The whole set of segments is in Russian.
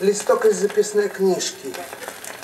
листок из записной книжки.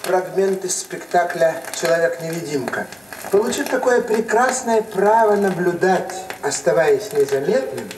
Фрагмент из спектакля «Человек-невидимка». Получив такое прекрасное право наблюдать, оставаясь незаметным,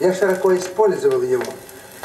я широко использовал его.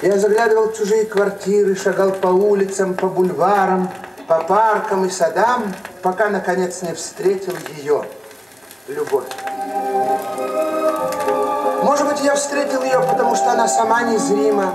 Я заглядывал в чужие квартиры, шагал по улицам, по бульварам, по паркам и садам, пока, наконец, не встретил ее, любовь. Может быть, я встретил ее, потому что она сама незрима,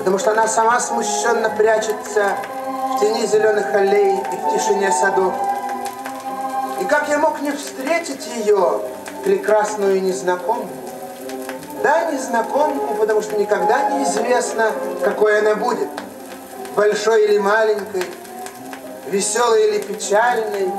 потому что она сама смущенно прячется в тени зеленых аллей и в тишине садов. И как я мог не встретить ее, прекрасную и незнакомую? Да, незнакомку, потому что никогда неизвестно, какой она будет. Большой или маленькой, веселой или печальной,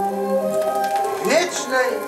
вечной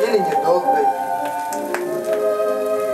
или недолгой.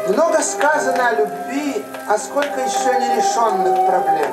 Много сказано о любви, а сколько еще нерешенных проблем.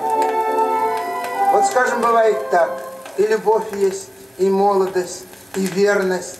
Вот, скажем, бывает так. И любовь есть, и молодость, и верность.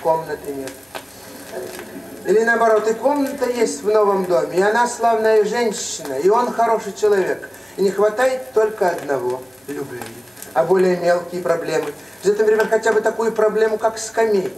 Комнаты нет. Или наоборот, и комната есть в новом доме, и она славная женщина, и он хороший человек. И не хватает только одного – любви. А более мелкие проблемы. Взять, например, хотя бы такую проблему, как скамейки.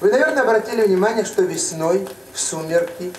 Вы, наверное, обратили внимание, что весной, в сумерки,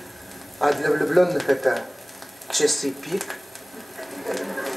а для влюбленных это часы пик,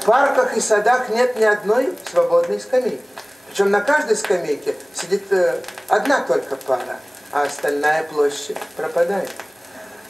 в парках и садах нет ни одной свободной скамейки. Причем на каждой скамейке сидит э, одна только пара а остальная площадь пропадает.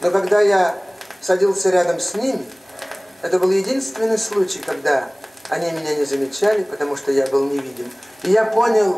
Но когда я садился рядом с ними, это был единственный случай, когда они меня не замечали, потому что я был невидим. И я понял,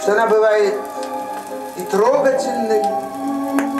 что она бывает и трогательной,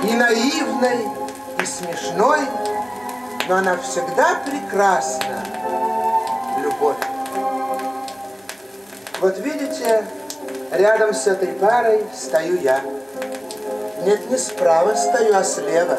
и наивной, и смешной, но она всегда прекрасна, любовь. Вот видите, рядом с этой парой стою я. Нет, не справа стою, а слева.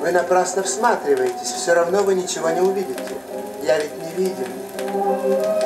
Вы напрасно всматриваетесь, все равно вы ничего не увидите. Я ведь не видим.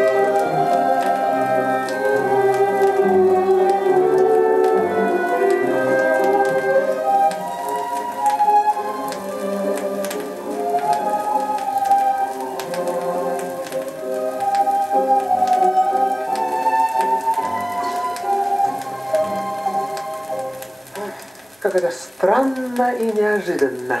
Странно и неожиданно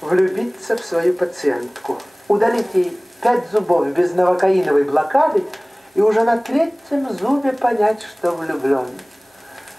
влюбиться в свою пациентку, удалить ей пять зубов без новокаиновой блокады и уже на третьем зубе понять, что влюблен.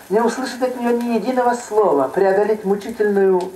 Не услышать от нее ни единого слова, преодолеть мучительную,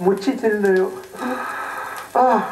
мучительную, а,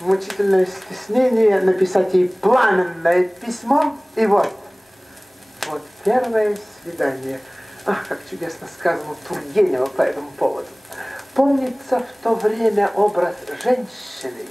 мучительное стеснение, написать ей пламенное письмо, и вот, вот первое свидание – Ах, как чудесно сказано Тургенева по этому поводу. Помнится, в то время образ женщины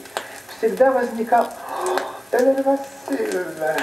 всегда возникал... Елена Васильевна,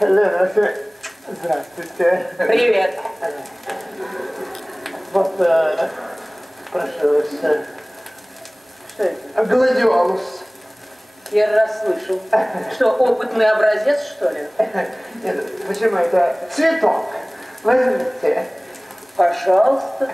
Елена Васильевна, здравствуйте. Привет. Вот, э, прошу вас. Э, что это? Гладиолус. Я расслышал. Что, опытный образец, что ли? Нет, почему это цветок? Возьмите. Пожалуйста.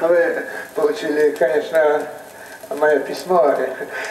Вы получили, конечно, мое письмо.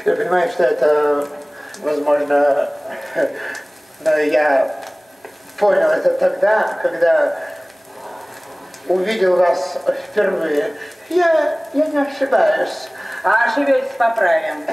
Я понимаю, что это, возможно, но я понял это тогда, когда увидел вас впервые. Я, я не ошибаюсь. А ошибетесь, поправим.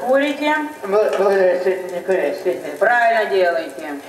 Курите? Благодарю, не курите. Правильно делаете.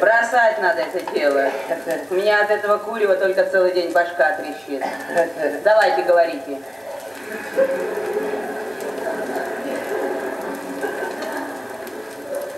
Бросать надо это дело. У меня от этого курева только целый день башка трещит. Давайте, говорите.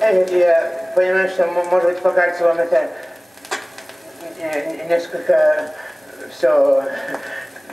Я понимаю, что, может быть, покажется вам это несколько все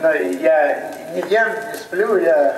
но я не ем, не сплю, я,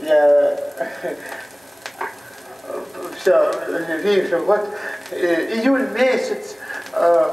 я все вижу. Вот э, июль месяц, э,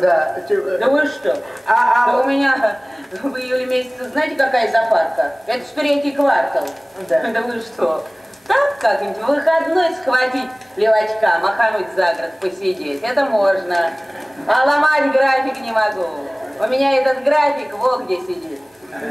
да. Тепло. Да вы что? А, а да у меня в июле месяце, знаете, какая запарка? Это ж третий квартал. Да. Да вы что? Так как-нибудь выходной схватить левачка, махануть за город, посидеть. Это можно. А ломать график не могу. У меня этот график вот где сидит.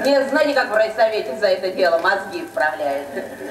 Мне знаете, как в райсовете за это дело мозги вправляет?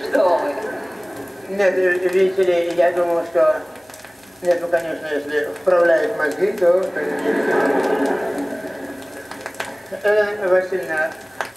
Что вы? Нет, э, видите ли, я думал, что... Нет, ну, конечно, если вправляет мозги, то... Э, Васильевна,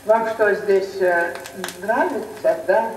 вам что, здесь э, нравится, да?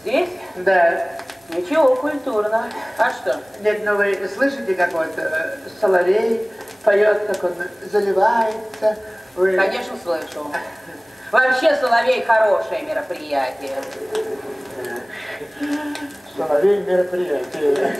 Здесь? Да. Ничего, культурно. А что? Нет, ну вы слышите, как вот э, Соловей поет, как он заливается? Вы... Конечно, слышу. Вообще, Соловей хорошее мероприятие. Соловей мероприятие.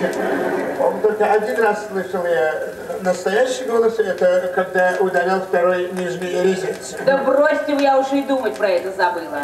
Он только один раз слышал я настоящий голос, это когда удалял второй нижний резец. Да бросьте я уж и думать про это забыла.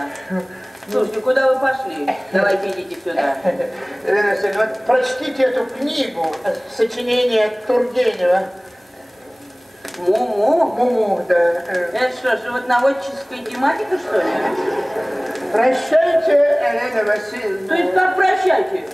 Слушайте, куда вы пошли? Давайте идите сюда. Елена Васильевна, прочтите эту книгу, э, сочинение Тургенева. Му-му. Муму, да. э. Это что, животноводческая тематика, что ли? Прощайте, Елена То Васильевна. есть как прощайте?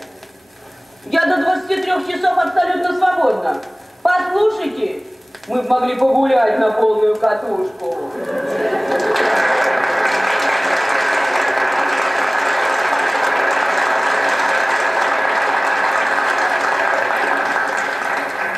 Я до 23 часов абсолютно свободна. Послушайте, мы могли погулять на полную катушку.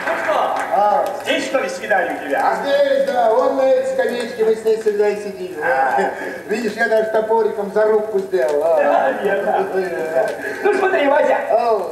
Ну что, здесь что ли свидание у тебя? А здесь, да, вон на этой скамеечке мы с ней всегда и сидим. А. Видишь, я даже топориком за руку сделал. а. Да, верно. Ну смотри, Вася,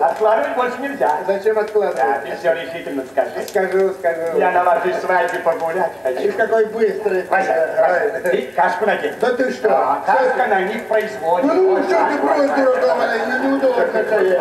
откладывать больше нельзя. Зачем Да, откладывать? ты все решительно скажи. Скажу, скажу. Я на вашей свадьбе погулять хочу. Ишь, какой быстрый. Вася, ты кашку надень. Да ты что? Да, кашка на них производит. Ну, ну, что ты не- неудобно тебе.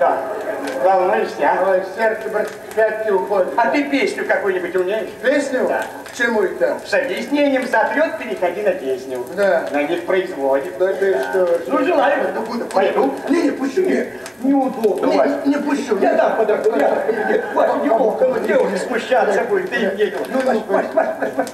Да. Волнуешься, а? Ой, сердце в пятки уходит. А ты песню какую-нибудь умеешь? Песню? Да. К чему это? С объяснением запрет, переходи на песню. Да. На них производит. Да ты что? Ну, желаю. Да куда? Пойду. Не, не, пущу, не. Неудобно, Не, Вася. не пущу. Я там подожду. Я, я, Вася, не мог, девушка смущаться будет, ты им едешь. Ну, ну, Вася, Вася, Вася, Вася.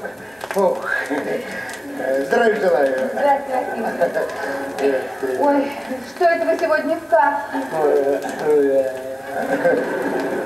Ох. Здравия желаю. Здравствуйте. Ой, что это вы сегодня в?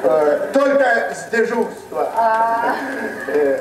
Э, Только с дежурства. А, Э,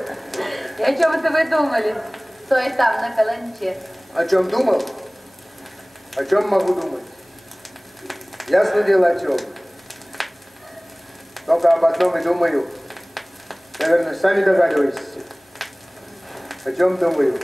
и о чем это вы думали? Стоя там, на каланче. О чем думал? О чем могу думать? Ясно дело о чем. Только об одном и думаю. Наверное, сами догадываетесь. О чем думаю?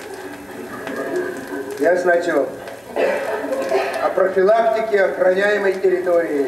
О чем. О профилактике охраняемой территории.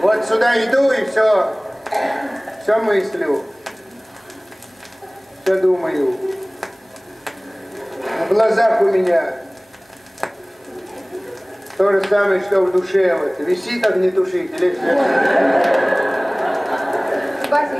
Вот сюда иду и все, все мыслю, все думаю. В глазах у меня то же самое, что в душе. Вот. Висит огнетушитель. и. Васенька,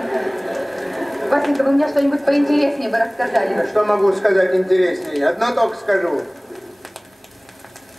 Васенька, вы мне что-нибудь поинтереснее бы рассказали. Что могу сказать интереснее? Одно только скажу.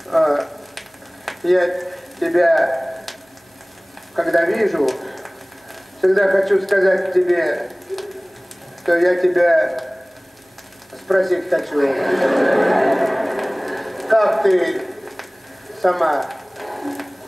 А, Я тебя, когда вижу, всегда хочу сказать тебе, что я тебя спросить хочу. Как ты сама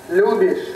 любишь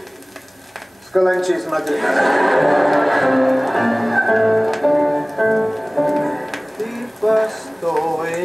с каланчи смотреть?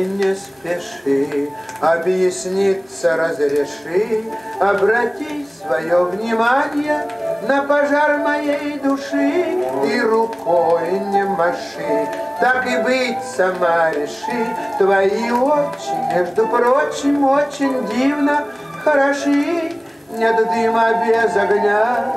Не спеши, объясниться разреши, обрати свое внимание на пожар моей души и рукой не маши. Так и быть, сама реши, твои очи, между прочим, очень дивно хороши. Нет дыма без огня,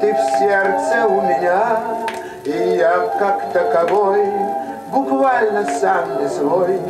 ты в сердце у меня, и я как таковой буквально сам не свой.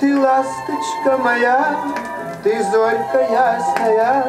Ты ласточка моя, ты зорька ясная,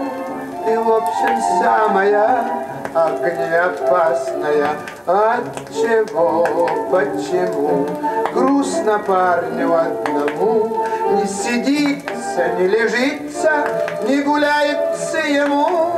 ты в общем самая огнеопасная. От чего, почему грустно парню одному не сидится, не лежится, не гуляется ему.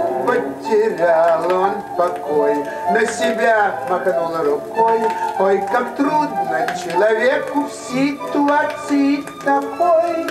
Потерял он покой, на себя махнул рукой. Ой, как трудно человеку в ситуации такой.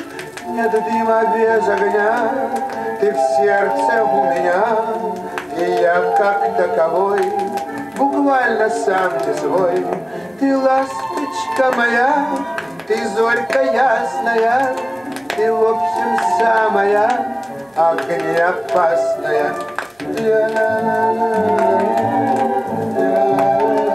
нет дыма без огня, ты в сердце у меня, и я как таковой, буквально сам не свой. Ты ласточка моя, ты зорька ясная, ты, в общем, самая огнеопасная. Ну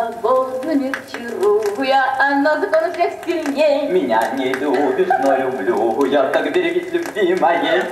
любовь свободна, мир чаруя, она закон всех сильней. Меня не любишь, но люблю. Я так берегись любви моей.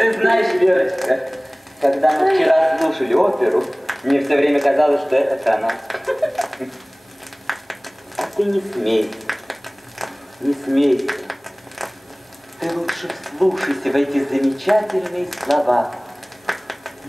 Ты знаешь, Верочка, когда мы вчера слушали оперу, мне все время казалось, что это она. А ты не смей. Не смей. Ты лучше вслушайся в эти замечательные слова.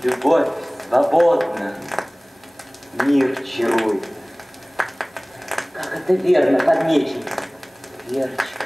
Любовь свободна, мир чарует. Как это верно подмечено. Верочка,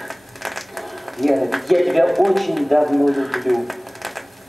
Вера, ведь я тебя очень давно люблю.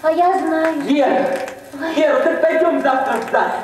А я знаю. Вера, Вера, так пойдем завтра в ЗАГС.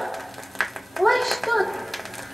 Ой, что ты?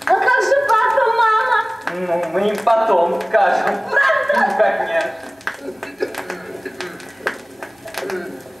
А как же папа, мама? Ну, мы им потом скажем. Правда? Ну, конечно.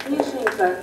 Мишенька,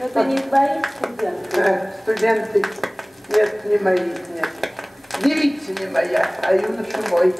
это не твои студенты? Э, Студенты, нет, не мои, нет. Девица не моя, а юноша мой.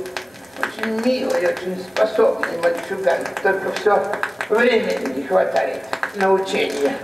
Очень милый, очень способный мальчуган. Только все времени не хватает на учение.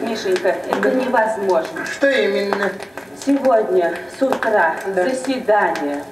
Мишенька, это невозможно. Что именно? Сегодня с утра Да. заседание,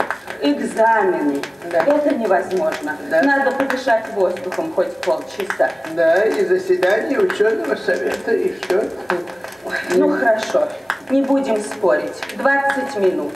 экзамены. Да. Это невозможно. Да. Надо подышать воздухом хоть полчаса. Да, и заседание ученого совета, и все. Ну хорошо, не будем спорить. 20 минут.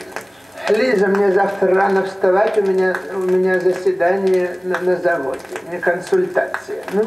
Лиза, мне завтра рано вставать, у меня, у меня заседание на, на заводе, мне консультация. Ну,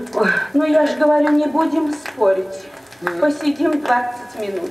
Ну я же говорю, не будем спорить. Посидим 20 минут.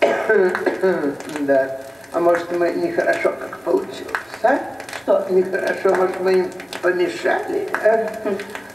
да. А может, мы нехорошо как получилось, а? Что? Нехорошо, может, мы им помешали, а?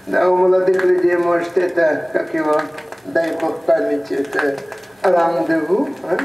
Да, у молодых людей, может, это, как его, дай бог памяти, это рандеву. а?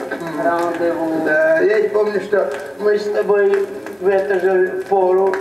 Рандеву. Да, я помню, что мы с тобой в эту же пору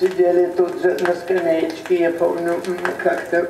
сидели тут же на скамеечке, я помню, как-то.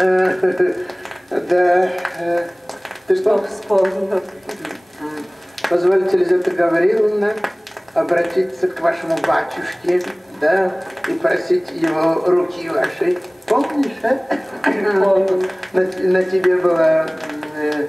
э, Да, э, ты Что вспомнил? позвольте, Лизавета Гавриловна, обратиться к вашему батюшке, да, и просить его руки вашей. Помнишь, а? Помню. На, на тебе э, э,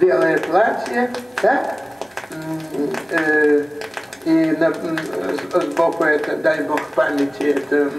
белое платье, да? Э, и на, сбоку это, дай бог памяти, это...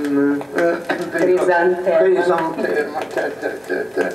э, Хризантема. Хризантема, да,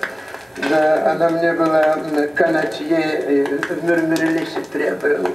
да, она мне была канатье, э, в Мюрмерлисе приобрела.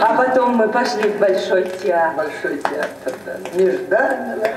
А потом мы пошли в Большой театр. Большой театр, да. Нежданного,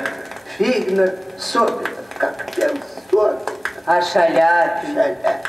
Фигнер, Собинов, как пел Собинов. А шалят. Ля-ля.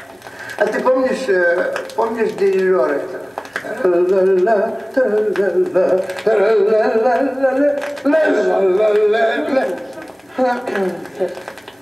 А ты помнишь, э, помнишь дирижера этого?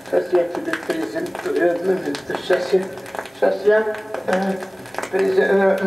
Сейчас, я тебе презентую одну минуту. Сейчас я, сейчас я э,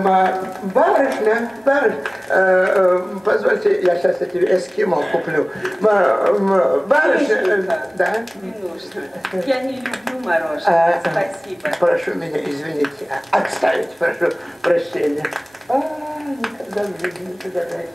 барышня, барышня, э, э, позвольте, я сейчас тебе эскимо куплю. Ма- барышня, э, да. Не нужно. Я не люблю мороженое. А, Спасибо. Прошу меня извините, а, отставить, прошу прощения. А, никогда в жизни не догадайся.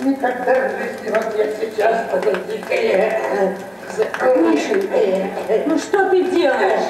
Никогда в жизни, вот я сейчас, подожди-ка, я... Мишенька, Ну что ты делаешь?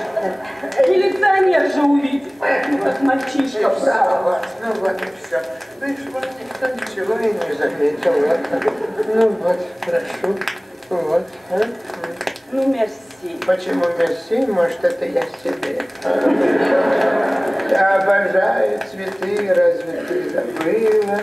Милиционер же увидит. Ну как мальчишка. право, ну вот и все. Видишь, вот никто ничего и не заметил. Ну вот, прошу. Вот. а? Ну, мерси. Почему мерси? Может, это я себе. Я обожаю цветы, разве ты забыла?